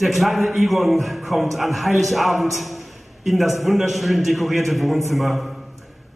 Der kleine Egon kommt an Heiligabend in das wunderschön dekorierte Wohnzimmer.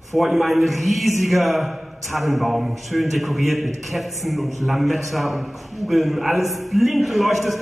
Vor ihm ein riesiger Tannenbaum, schön dekoriert mit Kerzen und Lametta und Kugeln und alles blinkt und leuchtet.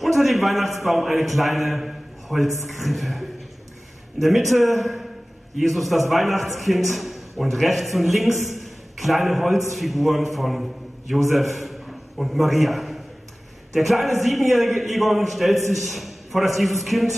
Unter dem Weihnachtsbaum eine kleine Holzkrippe. In der Mitte Jesus das Weihnachtskind und rechts und links kleine Holzfiguren von Josef und Maria. Der kleine siebenjährige Egon stellt sich vor das Jesuskind,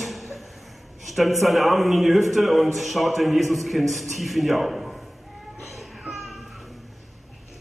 stemmt seine Arme in die Hüfte und schaut dem Jesuskind tief in die Augen.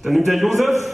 Dann nimmt er Josef,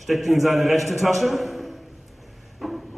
steckt ihn in seine rechte Tasche,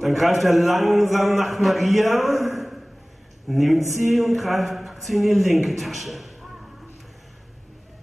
dann greift er langsam nach Maria, nimmt sie und greift, sie in die linke Tasche.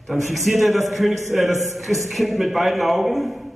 Dann fixiert er das, Königs, äh, das Christkind mit beiden Augen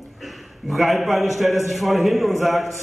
Breitbeinig stellt er sich vorne hin und sagt,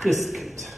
Christkind,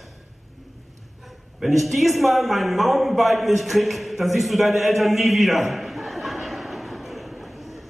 wenn ich diesmal mein Mountainbike nicht krieg, dann siehst du deine Eltern nie wieder.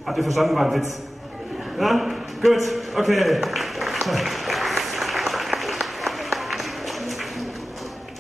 Habt ihr verstanden, war ein Witz? Ja? Gut, okay.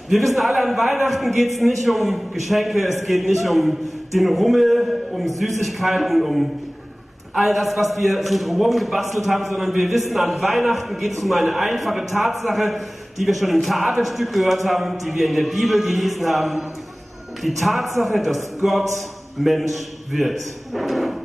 Wir wissen alle, an Weihnachten geht es nicht um Geschenke, es geht nicht um den Rummel, um Süßigkeiten, um all das, was wir so drumherum gebastelt haben, sondern wir wissen, an Weihnachten geht es um eine einfache Tatsache, die wir schon im Theaterstück gehört haben, die wir in der Bibel gelesen haben. Die Tatsache, dass Gott Mensch wird.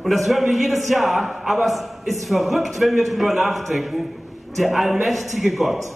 Und das hören wir jedes Jahr, aber es ist verrückt, wenn wir darüber nachdenken. Der allmächtige Gott,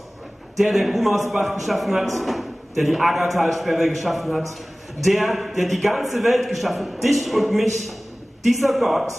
der der Gumausbach geschaffen hat, der die Agathalsperre geschaffen hat, der, der die ganze Welt geschaffen hat, dich und mich, dieser Gott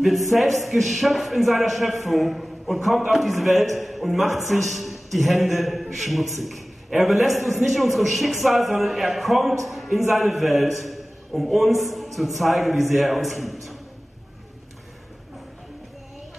wird selbst Geschöpf in seiner Schöpfung und kommt auf diese Welt und macht sich die Hände schmutzig. Er überlässt uns nicht unserem Schicksal, sondern er kommt in seine Welt, um uns zu zeigen, wie sehr er uns liebt.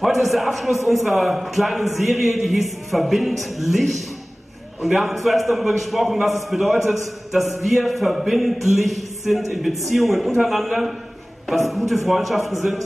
Heute ist der Abschluss unserer kleinen Serie, die hieß Verbindlich. Und wir haben zuerst darüber gesprochen, was es bedeutet, dass wir verbindlich sind in Beziehungen untereinander, was gute Freundschaften sind.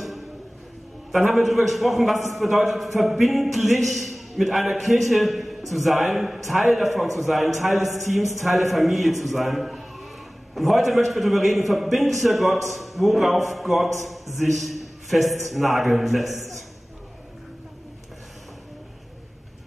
Dann haben wir darüber gesprochen, was es bedeutet, verbindlich mit einer Kirche zu sein, Teil davon zu sein, Teil des Teams, Teil der Familie zu sein. Und heute möchten wir darüber reden, verbindlicher Gott, worauf Gott sich festnageln lässt.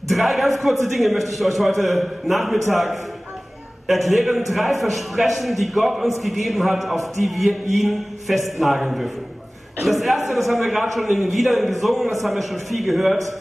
Drei ganz kurze Dinge möchte ich euch heute Nachmittag erklären. Drei Versprechen, die Gott uns gegeben hat, auf die wir ihn festnageln dürfen. Das erste, das haben wir gerade schon in den Liedern gesungen, das haben wir schon viel gehört.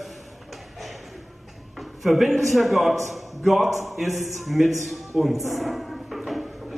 Verbindlicher Gott, Gott ist mit uns.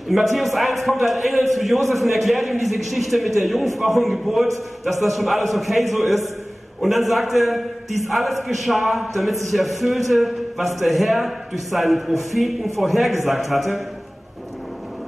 In Matthäus 1 kommt ein Engel zu Josef und erklärt ihm diese Geschichte mit der Jungfrauengeburt, dass das schon alles okay so ist. Und dann sagt er, dies alles geschah, damit sich erfüllte, was der Herr durch seinen Propheten vorhergesagt hatte.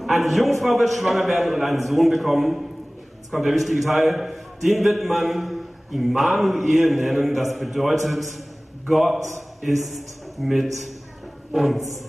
Eine Jungfrau wird schwanger werden und einen Sohn bekommen. Jetzt kommt der wichtige Teil. Den wird man Immanuel nennen. Das bedeutet, Gott ist mit uns.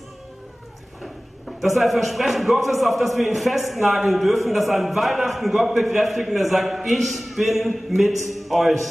Das ist ein Versprechen Gottes, auf das wir ihn festnageln dürfen, dass an Weihnachten Gott bekräftigt und er sagt, ich bin mit euch.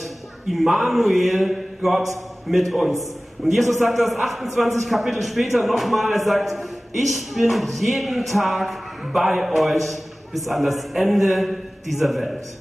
Immanuel, Gott mit uns. Und Jesus sagt das 28 Kapitel später nochmal, er sagt, ich bin jeden Tag bei euch bis an das Ende dieser Welt.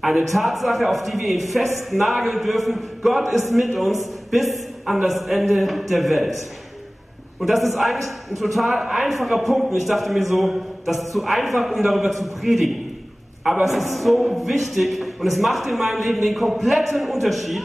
Eine Tatsache, auf die wir ihn festnageln dürfen. Gott ist mit uns bis an das Ende der Welt. Und das ist eigentlich ein total einfacher Punkt. Und ich dachte mir so, das ist zu einfach, um darüber zu predigen. Aber es ist so wichtig und es macht in meinem Leben den kompletten Unterschied,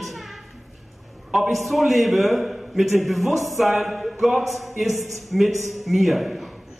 ob ich so lebe mit dem Bewusstsein, Gott ist mit mir.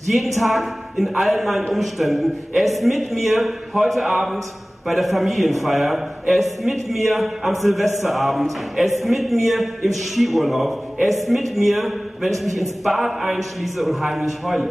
Jeden Tag in all meinen Umständen. Er ist mit mir heute Abend bei der Familienfeier. Er ist mit mir am Silvesterabend. Er ist mit mir im Skiurlaub. Er ist mit mir, wenn ich mich ins Bad einschließe und heimlich heule.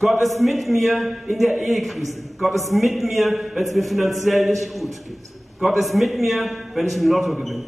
Gott ist mit mir in der Ehekrise. Gott ist mit mir, wenn es mir finanziell nicht gut geht. Gott ist mit mir, wenn ich im Lotto gewinne.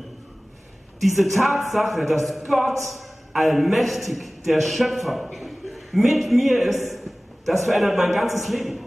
Diese Tatsache, dass Gott allmächtig, der Schöpfer, mit mir ist, das verändert mein ganzes Leben.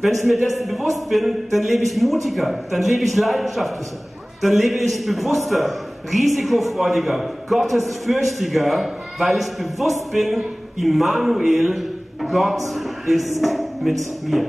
Wenn ich mir dessen bewusst bin, dann lebe ich mutiger, dann lebe ich leidenschaftlicher, dann lebe ich bewusster, risikofreudiger, gottesfürchtiger, weil ich bewusst bin, Immanuel, Gott ist mit mir.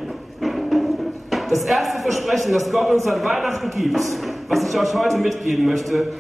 Das erste Versprechen, das Gott uns an Weihnachten gibt, was ich euch heute mitgeben möchte,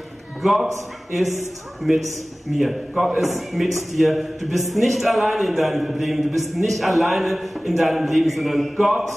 Gott ist mit mir. Gott ist mit dir. Du bist nicht alleine in deinen Problemen, du bist nicht alleine in deinem Leben, sondern Gott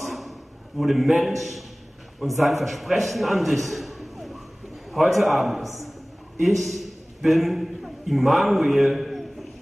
wurde Mensch und sein Versprechen an dich heute Abend ist, ich bin Immanuel,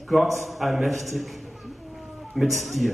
Gott allmächtig mit dir.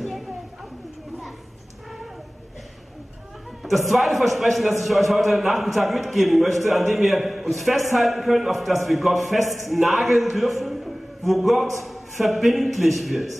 Das zweite Versprechen, das ich euch heute Nachmittag mitgeben möchte, an dem wir uns festhalten können, auf das wir Gott festnageln dürfen, wo Gott verbindlich wird.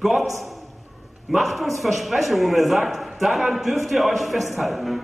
Gott macht uns Versprechungen und er sagt, daran dürft ihr euch festhalten.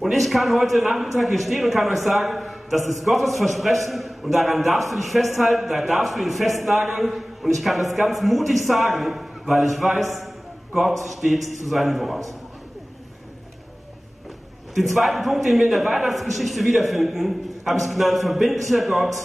Und ich kann heute Nachmittag hier stehen und kann euch sagen, das ist Gottes Versprechen und daran darfst du dich festhalten, da darfst du ihn festnageln. Und ich kann das ganz mutig sagen, weil ich weiß, Gott steht zu seinem Wort. Den zweiten Punkt, den wir in der Weihnachtsgeschichte wiederfinden, habe ich genannt, verbindlicher Gott.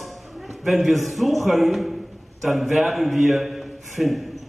Wenn wir suchen, dann werden wir finden.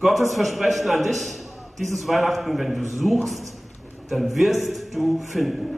Gottes Versprechen an dich dieses Weihnachten, wenn du suchst, dann wirst du finden.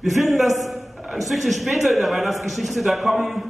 Wir finden das ein Stückchen später in der Weihnachtsgeschichte, da kommen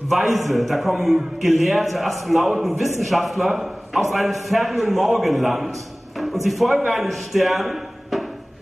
Weise, da kommen Gelehrte, Astronauten, Wissenschaftler aus einem fernen Morgenland und sie folgen einem Stern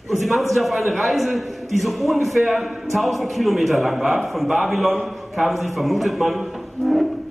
und sie machen sich auf eine Reise, die so ungefähr 1000 Kilometer lang war. Von Babylon kamen sie, vermutet man,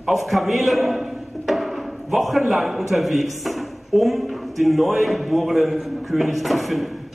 auf Kamelen wochenlang unterwegs, um den neugeborenen König zu finden.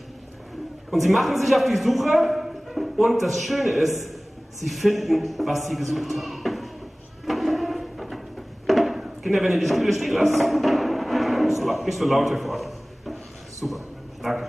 Und sie machen sich auf die Suche und das Schöne ist, sie finden, was sie gesucht haben. Kinder, wenn ihr die Stühle stehen lasst, nicht so laut hier vorne. Super, danke.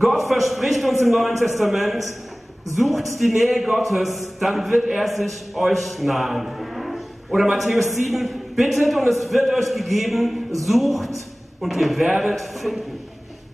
Gott verspricht uns im Neuen Testament, sucht die Nähe Gottes, dann wird er sich euch nahen. Oder Matthäus 7, bittet und es wird euch gegeben, sucht und ihr werdet finden.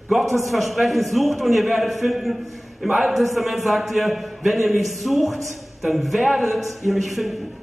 Gottes Versprechen, sucht und ihr werdet finden. Im Alten Testament sagt ihr, wenn ihr mich sucht, dann werdet ihr mich finden.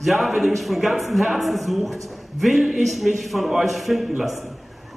Ja, wenn ihr mich von ganzem Herzen sucht, will ich mich von euch finden lassen.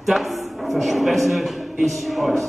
Das verspreche ich euch.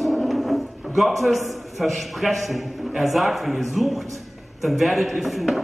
Gottes Versprechen, er sagt, wenn ihr sucht, dann werdet ihr finden.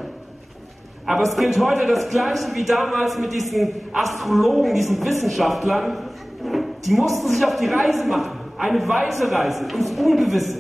Aber es gilt heute das Gleiche wie damals mit diesen Astrologen, diesen Wissenschaftlern. Die mussten sich auf die Reise machen, eine weite Reise, ins Ungewisse.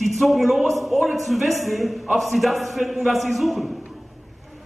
Die zogen los, ohne zu wissen, ob sie das finden, was sie suchen.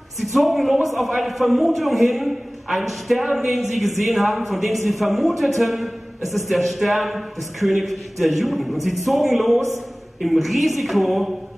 Sie zogen los auf eine Vermutung hin, einen Stern, den sie gesehen haben, von dem sie vermuteten, es ist der Stern des Königs der Juden. Und sie zogen los im Risiko,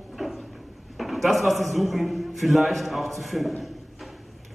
das, was sie suchen, vielleicht auch zu finden.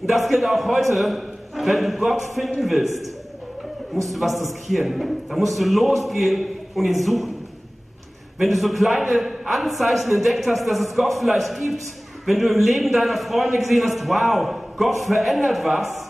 Und das gilt auch heute, wenn du Gott finden willst, musst du was riskieren. Da musst du losgehen und ihn suchen. Wenn du so kleine Anzeichen entdeckt hast, dass es Gott vielleicht gibt, wenn du im Leben deiner Freunde gesehen hast, wow, Gott verändert was,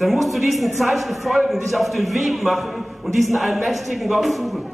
dann musst du diesen Zeichen folgen, dich auf den Weg machen und diesen allmächtigen Gott suchen.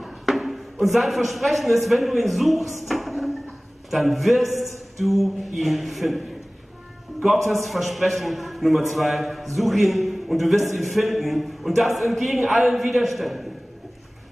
Und sein Versprechen ist, wenn du ihn suchst, dann wirst du ihn finden. Gottes Versprechen Nummer zwei, such ihn und du wirst ihn finden. Und das entgegen allen Widerständen.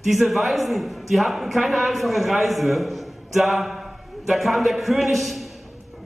Diese Weisen, die hatten keine einfache Reise. Da, da kam der König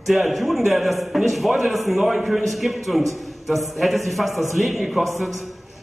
der Juden, der das nicht wollte, dass es einen neuen König gibt und das hätte sie fast das Leben gekostet.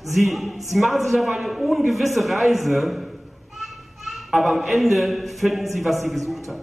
Sie, sie machen sich auf eine ungewisse Reise, aber am Ende finden sie, was sie gesucht haben.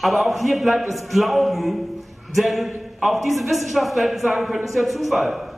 Aber auch hier bleibt es Glauben, denn auch diese Wissenschaftler hätten sagen können, ist ja Zufall.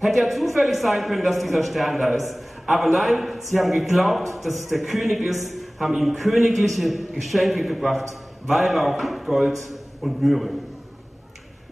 Hätte ja zufällig sein können, dass dieser Stern da ist. Aber nein, sie haben geglaubt, dass es der König ist, haben ihm königliche Geschenke gebracht, Weihrauch, Gold und Myrrhe.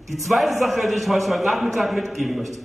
Die zweite Sache, die ich euch heute Nachmittag mitgeben möchte,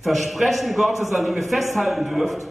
Versprechen Gottes, an dem ihr festhalten dürft,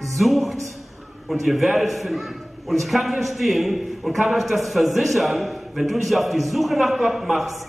sucht und ihr werdet finden. Und ich kann hier stehen und kann euch das versichern, wenn du dich auf die Suche nach Gott machst,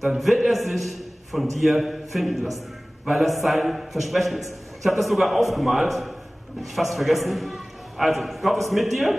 dann wird er sich von dir finden lassen, weil das sein Versprechen ist. Ich habe das sogar aufgemalt, ich fast vergessen. Also, Gott ist mit dir,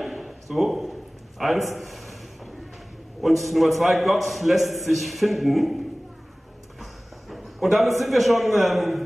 so, Eins. Und Nummer zwei, Gott lässt sich finden. Und damit sind wir schon ähm,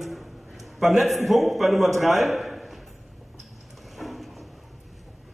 beim letzten Punkt, bei Nummer drei.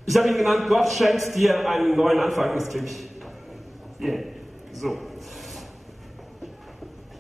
Ich habe ihn genannt, Gott schenkt dir einen neuen Anfang. Das klingt yeah. so.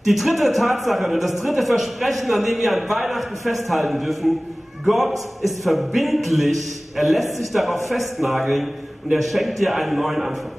Die dritte Tatsache oder das dritte Versprechen, an dem wir an Weihnachten festhalten dürfen, Gott ist verbindlich, er lässt sich darauf festnageln und er schenkt dir einen neuen Anfang.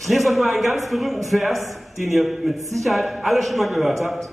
Ich lese euch mal einen ganz berühmten Vers, den ihr mit Sicherheit alle schon mal gehört habt,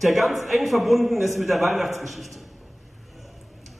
der ganz eng verbunden ist mit der Weihnachtsgeschichte.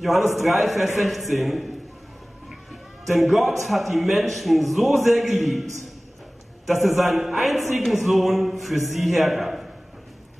Johannes 3, Vers 16. Denn Gott hat die Menschen so sehr geliebt, dass er seinen einzigen Sohn für sie hergab.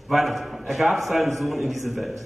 Weihnachten. Er gab seinen Sohn in diese Welt.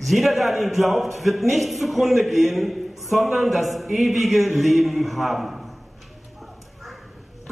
Jeder, der an ihn glaubt, wird nicht zugrunde gehen, sondern das ewige Leben haben.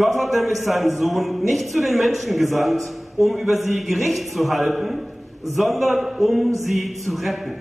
Gott hat nämlich seinen Sohn nicht zu den Menschen gesandt, um über sie Gericht zu halten, sondern um sie zu retten.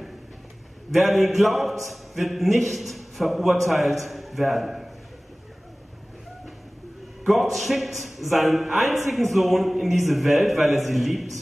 Wer an ihn glaubt, wird nicht verurteilt werden. Gott schickt seinen einzigen Sohn in diese Welt, weil er sie liebt.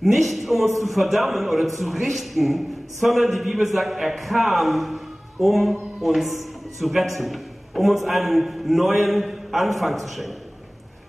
Nicht um uns zu verdammen oder zu richten, sondern die Bibel sagt, er kam, um uns zu retten, um uns einen neuen Anfang zu schenken.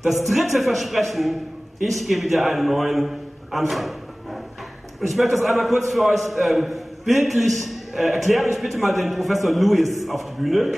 Das dritte Versprechen, ich gebe dir einen neuen Anfang. Und ich möchte das einmal kurz für euch äh, bildlich äh, erklären. Ich bitte mal den Professor Lewis auf die Bühne.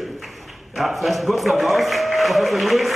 Ja, vielleicht einen kurzen Applaus. Professor Lewis.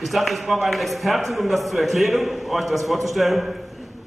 Ich dachte, ich brauche einen Experten, um das zu erklären, euch das vorzustellen.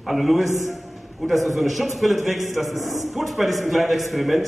Hallo Louis, gut, dass du so eine Schutzbrille trägst, das ist gut bei diesem kleinen Experiment.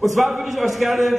Und zwar würde ich euch gerne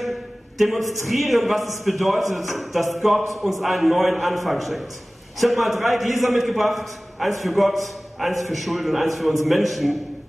demonstrieren, was es bedeutet, dass Gott uns einen neuen Anfang schenkt. Ich habe mal drei Gläser mitgebracht, eins für Gott, eins für Schuld und eins für uns Menschen.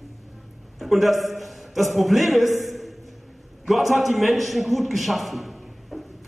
Und das, das Problem ist, Gott hat die Menschen gut geschaffen.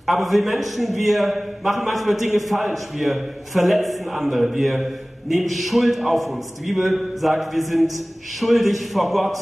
Aber wir Menschen, wir machen manchmal Dinge falsch. Wir verletzen andere. Wir nehmen Schuld auf uns. Die Bibel sagt, wir sind schuldig vor Gott,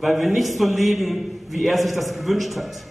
weil wir nicht so leben, wie er sich das gewünscht hat.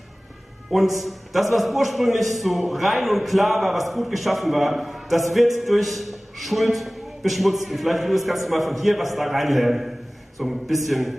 Und das, was ursprünglich so rein und klar war, was gut geschaffen war, das wird durch Schuld beschmutzt. Und vielleicht, Louis, kannst du mal von hier was da reinlernen. So ein bisschen.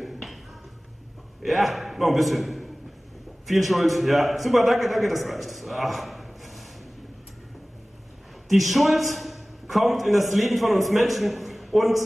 Ja, noch ein bisschen. Viel Schuld, ja. Super, danke, danke, das reicht. Ach. Die Schuld kommt in das Leben von uns Menschen und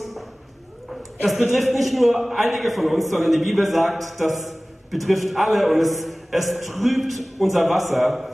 das betrifft nicht nur einige von uns, sondern die Bibel sagt, das betrifft alle und es, es trübt unser Wasser.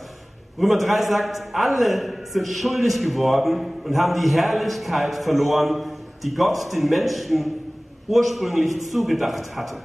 Römer 3 sagt, alle sind schuldig geworden und haben die Herrlichkeit verloren, die Gott den Menschen ursprünglich zugedacht hatte.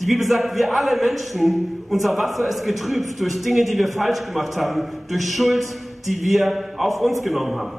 Die Bibel sagt, wir alle Menschen, unser Wasser ist getrübt durch Dinge, die wir falsch gemacht haben, durch Schuld, die wir auf uns genommen haben.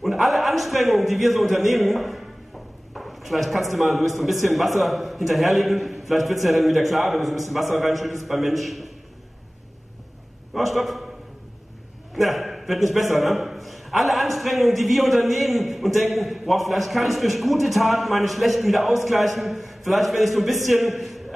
Und alle Anstrengungen, die wir so unternehmen, vielleicht kannst du mal so ein bisschen Wasser hinterherlegen, vielleicht wird es ja dann wieder klar, wenn du so ein bisschen Wasser reinschüttest beim Mensch. Oh, stopp. Ja, wird nicht besser, ne? Alle Anstrengungen, die wir unternehmen und denken, boah, vielleicht kann ich durch gute Taten meine schlechten wieder ausgleichen, vielleicht wenn ich so ein bisschen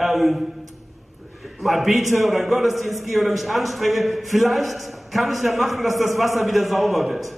ähm, mal bete oder in den Gottesdienst gehe oder mich anstrenge, vielleicht kann ich ja machen, dass das Wasser wieder sauber wird.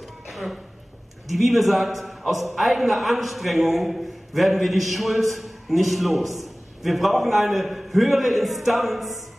Die Bibel sagt, aus eigener Anstrengung werden wir die Schuld nicht los. Wir brauchen eine höhere Instanz,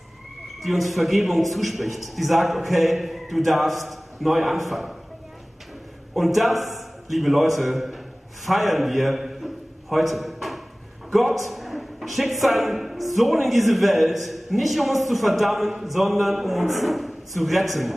die uns Vergebung zuspricht, die sagt, okay, du darfst neu anfangen. Und das, liebe Leute, feiern wir heute. Gott schickt seinen Sohn in diese Welt, nicht um uns zu verdammen, sondern um uns zu retten.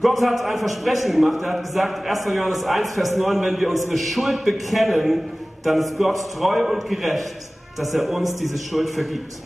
Gott hat ein Versprechen gemacht. Er hat gesagt, 1. Johannes 1, Vers 9, wenn wir unsere Schuld bekennen, dann ist Gott treu und gerecht, dass er uns diese Schuld vergibt.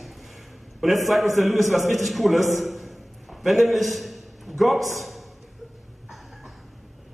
Und jetzt zeigt uns der Lewis was richtig Cooles. Wenn nämlich Gott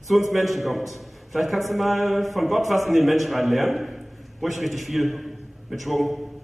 zu uns Menschen kommt, vielleicht kannst du mal von Gott was in den Mensch reinlernen. Ruhig richtig viel. Mit Schwung.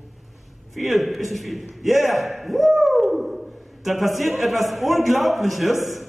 Viel, richtig viel. Yeah! Woo! Da passiert etwas Unglaubliches.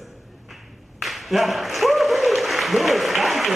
Ja. Louis, danke.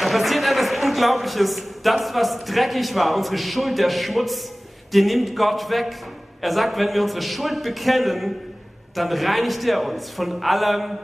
Da passiert etwas. Unglaubliches. Das, was dreckig war, unsere Schuld, der Schmutz, den nimmt Gott weg. Er sagt, wenn wir unsere Schuld bekennen, dann reinigt er uns von allem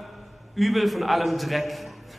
Übel, von allem Dreck.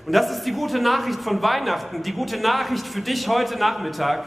Und das ist die gute Nachricht von Weihnachten, die gute Nachricht für dich heute Nachmittag.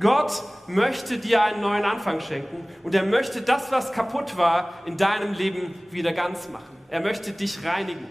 Gott möchte dir einen neuen Anfang schenken und er möchte das, was kaputt war, in deinem Leben wieder ganz machen. Er möchte dich reinigen.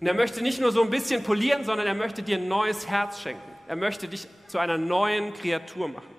Und er möchte nicht nur so ein bisschen polieren, sondern er möchte dir ein neues Herz schenken. Er möchte dich zu einer neuen Kreatur machen.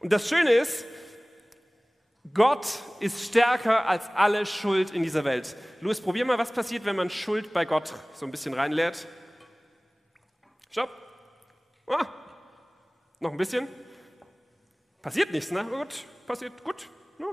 Und das Schöne ist, Gott ist stärker als alle Schuld in dieser Welt. Louis, probier mal, was passiert, wenn man Schuld bei Gott so ein bisschen reinleert. Stopp. Ah, noch ein bisschen. Passiert nichts, ne? Gut, passiert gut. Ja.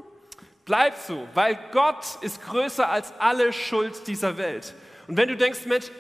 Bleib so, weil Gott ist größer als alle Schuld dieser Welt. Und wenn du denkst, Mensch,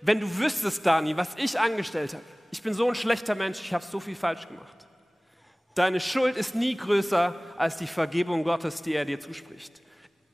wenn du wüsstest, Dani, was ich angestellt habe, ich bin so ein schlechter Mensch, ich habe so viel falsch gemacht. Deine Schuld ist nie größer als die Vergebung Gottes, die er dir zuspricht.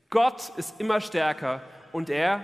Gott ist immer stärker und er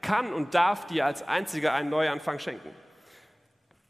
kann und darf dir als einziger einen Neuanfang schenken.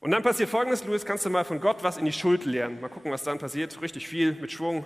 Und dann passiert folgendes, Louis, kannst du mal von Gott was in die Schuld lernen. Mal gucken, was dann passiert. Richtig viel mit Schwung.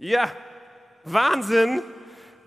Ja, Wahnsinn!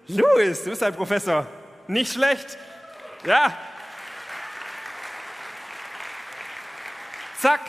Louis, du bist ein Professor. Nicht schlecht. Ja. Zack.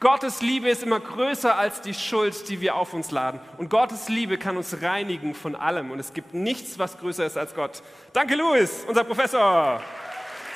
Gottes Liebe ist immer größer als die Schuld, die wir auf uns laden. Und Gottes Liebe kann uns reinigen von allem. Und es gibt nichts, was größer ist als Gott. Danke, Louis, unser Professor.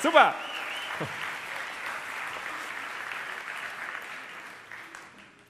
Super.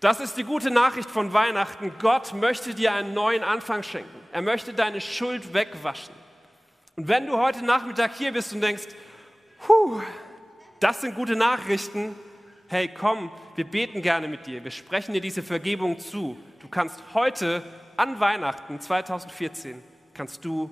Das ist die gute Nachricht von Weihnachten. Gott möchte dir einen neuen Anfang schenken. Er möchte deine Schuld wegwaschen. Und wenn du heute Nachmittag hier bist und denkst, Puh, das sind gute Nachrichten, hey, komm, wir beten gerne mit dir, wir sprechen dir diese Vergebung zu. Du kannst heute an Weihnachten 2014, kannst du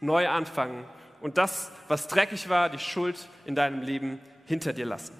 neu anfangen und das, was dreckig war, die Schuld in deinem Leben hinter dir lassen.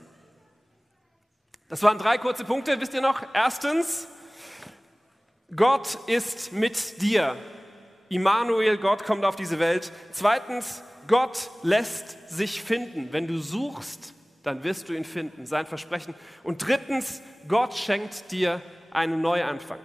Das waren drei kurze Punkte, wisst ihr noch? Erstens, Gott ist mit dir. Immanuel, Gott kommt auf diese Welt. Zweitens, Gott lässt sich finden. Wenn du suchst, dann wirst du ihn finden, sein Versprechen. Und drittens, Gott schenkt dir einen Neuanfang.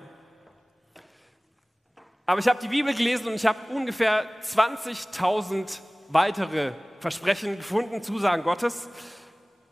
Aber ich habe die Bibel gelesen und ich habe ungefähr 20.000 weitere Versprechen gefunden, Zusagen Gottes.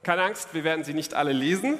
Keine Angst, wir werden sie nicht alle lesen.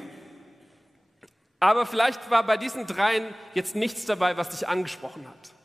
Aber vielleicht war bei diesen dreien jetzt nichts dabei, was dich angesprochen hat.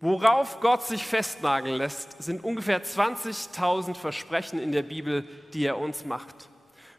Worauf Gott sich festnageln lässt, sind ungefähr 20.000 Versprechen in der Bibel, die er uns macht.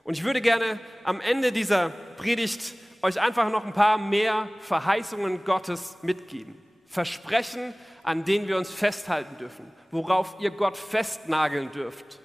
Und ich würde gerne am Ende dieser Predigt euch einfach noch ein paar mehr Verheißungen Gottes mitgeben. Versprechen, an denen wir uns festhalten dürfen, worauf ihr Gott festnageln dürft.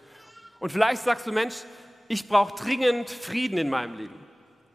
Und vielleicht sagst du, Mensch, ich brauche dringend Frieden in meinem Leben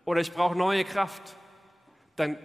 oder ich brauche neue Kraft. Dann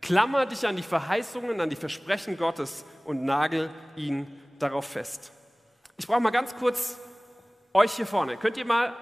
Klammer dich an die Verheißungen, an die Versprechen Gottes und nagel ihn darauf fest. Ich brauche mal ganz kurz euch hier vorne. Könnt ihr mal,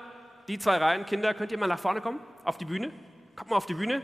die zwei Reihen, Kinder, könnt ihr mal nach vorne kommen? Auf die Bühne? Kommt mal auf die Bühne.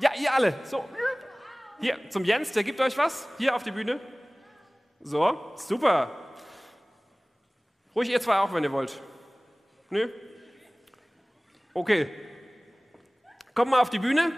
Ja, ihr alle. So. Hier, zum Jens, der gibt euch was. Hier auf die Bühne. So, super. Ruhig ihr zwei auch, wenn ihr wollt. Nö? Okay. Kommt mal auf die Bühne.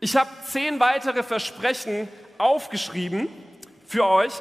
Ich habe zehn weitere Versprechen aufgeschrieben für euch.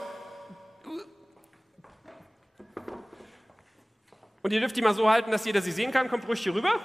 Und ihr dürft die mal so halten, dass jeder sie sehen kann. Kommt ruhig hier rüber.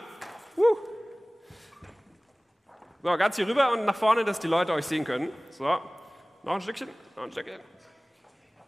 So, ganz hier rüber und nach vorne, dass die Leute euch sehen können. So, noch ein Stückchen, noch ein Stückchen.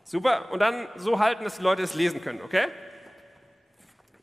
Super. Und dann so halten, dass die Leute es lesen können, okay?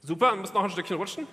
Super, müsst noch ein Stückchen rutschen.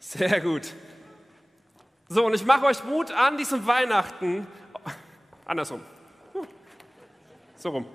Sehr gut. So, und ich mache euch Mut an diesem Weihnachten. Andersrum. So rum.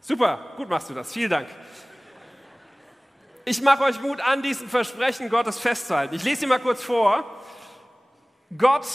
Super, gut machst du das. Vielen Dank. Ich mache euch Mut an, diesem Versprechen Gottes festzuhalten. Ich lese sie mal kurz vor. Gott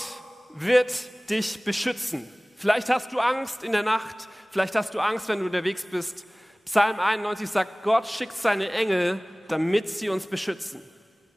wird dich beschützen. Vielleicht hast du Angst in der Nacht, vielleicht hast du Angst, wenn du unterwegs bist. Psalm 91 sagt, Gott schickt seine Engel, damit sie uns beschützen.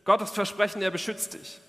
Gottes Versprechen, er beschützt dich.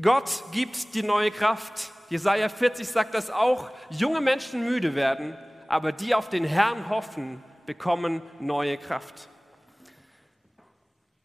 Gott gibt die neue Kraft. Jesaja 40 sagt, dass auch junge Menschen müde werden, aber die auf den Herrn hoffen, bekommen neue Kraft.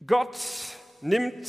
Gott nimmt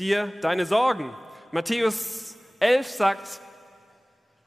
dir deine Sorgen. Matthäus 11 sagt,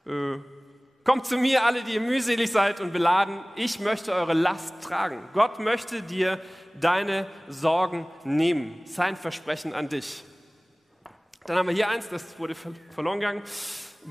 äh, kommt zu mir alle, die ihr mühselig seid und beladen, ich möchte eure Last tragen. Gott möchte dir deine Sorgen nehmen. Sein Versprechen an dich. Dann haben wir hier eins, das wurde verloren gegangen.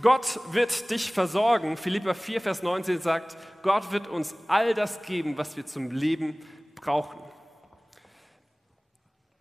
Gott wird dich versorgen. Philippa 4, Vers 19 sagt, Gott wird uns all das geben, was wir zum Leben brauchen.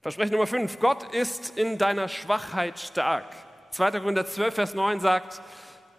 Versprechen Nummer 5. Gott ist in deiner Schwachheit stark. 2. Korinther 12, Vers 9 sagt,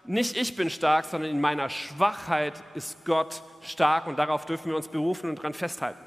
nicht ich bin stark, sondern in meiner Schwachheit ist Gott stark und darauf dürfen wir uns berufen und daran festhalten.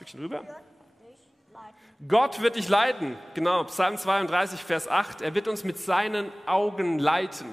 Stückchen rüber. Gott wird dich leiten. Genau, Psalm 32, Vers 8. Er wird uns mit seinen Augen leiten.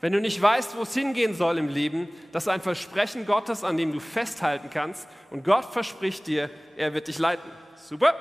Wenn du nicht weißt, wo es hingehen soll im Leben, das ist ein Versprechen Gottes, an dem du festhalten kannst. Und Gott verspricht dir, er wird dich leiten. Super.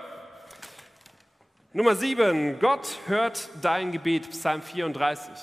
Nummer sieben, Gott hört dein Gebet, Psalm 34.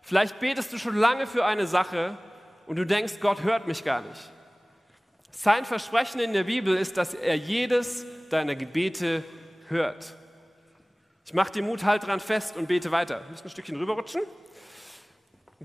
Vielleicht betest du schon lange für eine Sache und du denkst, Gott hört mich gar nicht. Sein Versprechen in der Bibel ist, dass er jedes deiner Gebete hört. Ich mache dir Mut, halt dran fest und bete weiter. Musst ein Stückchen rüberrutschen.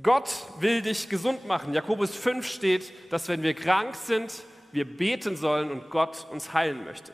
Gott will dich gesund machen. Jakobus 5 steht, dass wenn wir krank sind, wir beten sollen und Gott uns heilen möchte.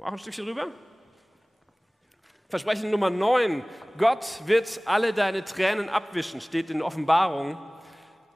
Auch ein Stückchen rüber. Versprechen Nummer 9. Gott wird alle deine Tränen abwischen, steht in Offenbarung.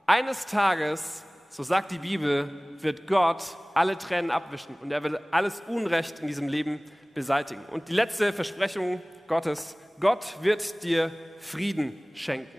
Eines Tages, so sagt die Bibel, wird Gott alle Tränen abwischen und er wird alles Unrecht in diesem Leben beseitigen. Und die letzte Versprechung Gottes, Gott wird dir Frieden schenken.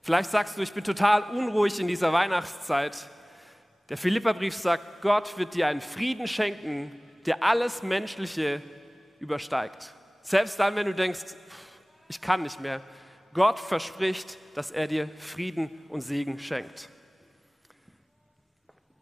Vielleicht sagst du, ich bin total unruhig in dieser Weihnachtszeit. Der Philipperbrief sagt, Gott wird dir einen Frieden schenken, der alles Menschliche übersteigt. Selbst dann, wenn du denkst, ich kann nicht mehr. Gott verspricht, dass er dir Frieden und Segen schenkt.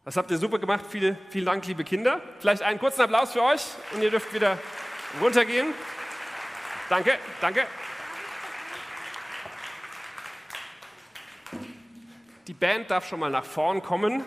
Das habt ihr super gemacht. Vielen, vielen Dank, liebe Kinder. Vielleicht einen kurzen Applaus für euch und ihr dürft wieder runtergehen. Danke, danke. Die Band darf schon mal nach vorn kommen.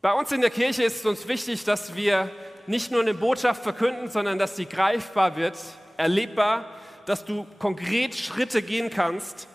Bei uns in der Kirche ist es uns wichtig, dass wir nicht nur eine Botschaft verkünden, sondern dass sie greifbar wird, erlebbar, dass du konkret Schritte gehen kannst.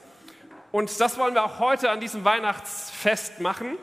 Und das wollen wir auch heute an diesem Weihnachtsfest machen.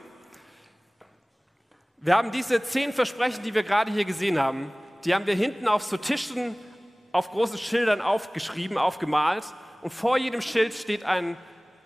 Wir haben diese zehn Versprechen, die wir gerade hier gesehen haben, die haben wir hinten auf so Tischen auf großen Schildern aufgeschrieben, aufgemalt. Und vor jedem Schild steht ein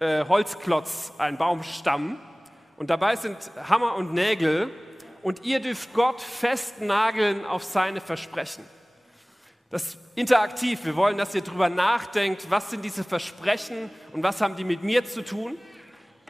äh, Holzklotz, ein Baumstamm. Und dabei sind Hammer und Nägel und ihr dürft Gott festnageln auf seine Versprechen. Das ist interaktiv. Wir wollen, dass ihr darüber nachdenkt, was sind diese Versprechen und was haben die mit mir zu tun.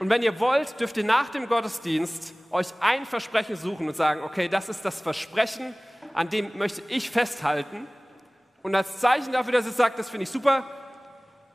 Und wenn ihr wollt, dürft ihr nach dem Gottesdienst euch ein Versprechen suchen und sagen, okay, das ist das Versprechen, an dem möchte ich festhalten. Und als Zeichen dafür, dass ihr sagt, das finde ich super,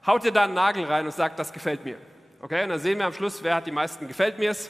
haut ihr da einen Nagel rein und sagt, das gefällt mir. Okay, und dann sehen wir am Schluss, wer hat die meisten gefällt mir's.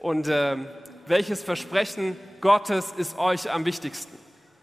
Und äh, welches Versprechen Gottes ist euch am wichtigsten.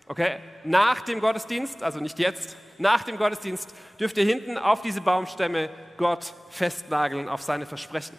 Okay? Nach dem Gottesdienst, also nicht jetzt, nach dem Gottesdienst dürft ihr hinten auf diese Baumstämme Gott festnageln auf seine Versprechen.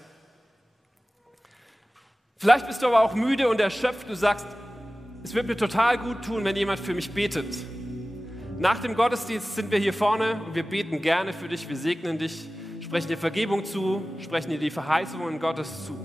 Vielleicht bist du aber auch müde und erschöpft. Du sagst, es wird mir total gut tun, wenn jemand für mich betet. Nach dem Gottesdienst sind wir hier vorne und wir beten gerne für dich, wir segnen dich, sprechen dir Vergebung zu, sprechen dir die Verheißungen Gottes zu.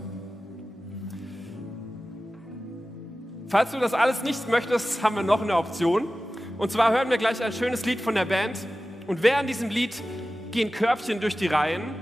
Falls du das alles nicht möchtest, haben wir noch eine Option. Und zwar hören wir gleich ein schönes Lied von der Band. Und während diesem Lied gehen Körbchen durch die Reihen.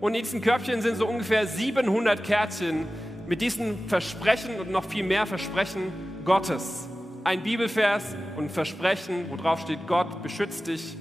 Und in diesen Körbchen sind so ungefähr 700 Kärtchen mit diesen Versprechen und noch viel mehr Versprechen Gottes. Ein Bibelvers und ein Versprechen, wo drauf steht, Gott beschützt dich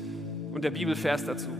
und der Bibelvers dazu.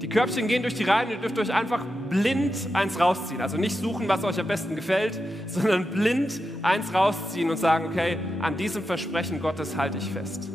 Die Körbchen gehen durch die Reihen, ihr dürft euch einfach blind eins rausziehen. Also nicht suchen, was euch am besten gefällt, sondern blind eins rausziehen und sagen, okay, an diesem Versprechen Gottes halte ich fest.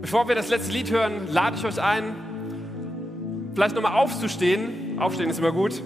Bevor wir das letzte Lied hören, lade ich euch ein, vielleicht nochmal aufzustehen. Aufstehen ist immer gut.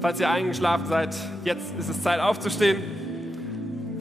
Falls ihr eingeschlafen seid, jetzt ist es Zeit aufzustehen.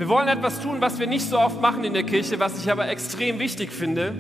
Wir wollen etwas tun, was wir nicht so oft machen in der Kirche, was ich aber extrem wichtig finde.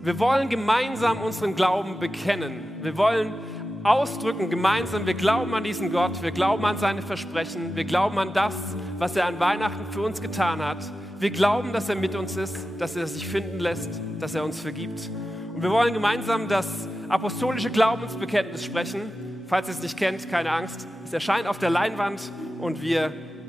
Wir wollen gemeinsam unseren Glauben bekennen. Wir wollen ausdrücken gemeinsam, wir glauben an diesen Gott, wir glauben an seine Versprechen, wir glauben an das, was er an Weihnachten für uns getan hat. Wir glauben, dass er mit uns ist, dass er sich finden lässt, dass er uns vergibt. Und wir wollen gemeinsam das apostolische Glaubensbekenntnis sprechen. Falls ihr es nicht kennt, keine Angst. Es erscheint auf der Leinwand und wir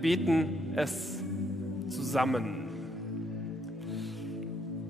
beten es zusammen.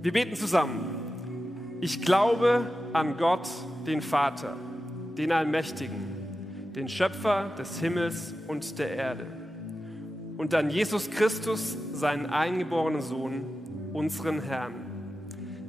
Wir beten zusammen. Ich glaube an Gott, den Vater, den Allmächtigen, den Schöpfer des Himmels und der Erde. Und an Jesus Christus, seinen eingeborenen Sohn, unseren Herrn,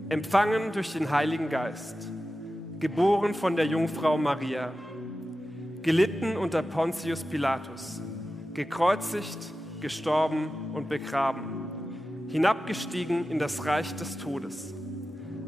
empfangen durch den Heiligen Geist, geboren von der Jungfrau Maria, gelitten unter Pontius Pilatus, gekreuzigt, gestorben und begraben hinabgestiegen in das Reich des Todes,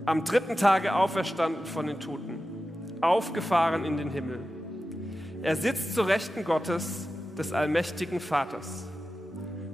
am dritten Tage auferstanden von den Toten, aufgefahren in den Himmel. Er sitzt zu Rechten Gottes, des allmächtigen Vaters.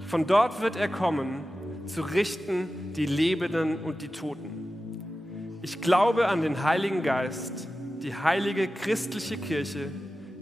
Von dort wird er kommen, zu richten die Lebenden und die Toten. Ich glaube an den Heiligen Geist, die heilige christliche Kirche,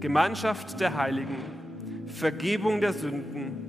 Gemeinschaft der Heiligen, Vergebung der Sünden,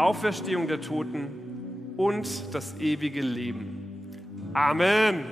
Auferstehung der Toten und das ewige Leben. Amen.